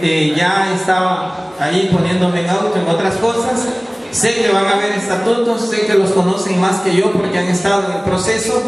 que eh, ya estaba ahí poniéndome en auto en otras cosas. Sé que van a haber estatutos, sé que los conocen más que yo porque han estado en el proceso.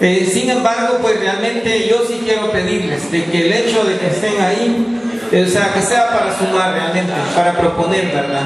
Eh, sin embargo, pues realmente yo sí quiero pedirles de que el hecho de que estén ahí o sea, que sea para sumar realmente, para proponer, ¿verdad?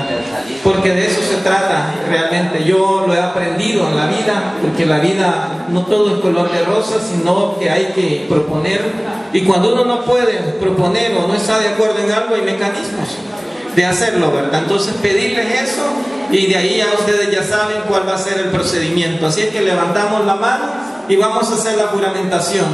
Porque de eso se trata realmente. Yo lo he aprendido en la vida, porque la vida no todo es color de rosa, sino que hay que proponer. Y cuando uno no puede proponer o no está de acuerdo en algo, hay mecanismos de hacerlo, ¿verdad? Entonces pedirles eso y de ahí ya ustedes ya saben cuál va a ser el procedimiento. Así es que levantamos la mano y vamos a hacer la juramentación.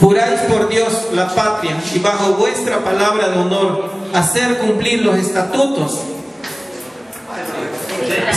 Juráis por Dios la patria y bajo vuestra palabra de honor hacer cumplir los estatutos.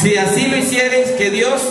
Si así lo hiciereis, que Dios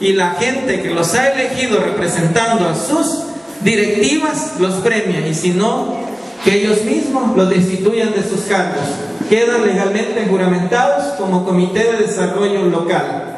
y la gente que los ha elegido representando a sus directivas los premia y si no, que ellos mismos los destituyan de sus cargos. Quedan legalmente juramentados como Comité de Desarrollo Local.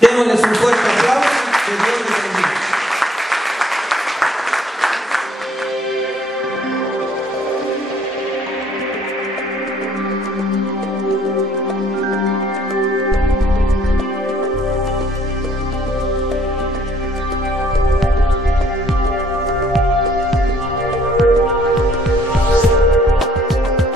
Démosles un fuerte aplauso. Que Dios.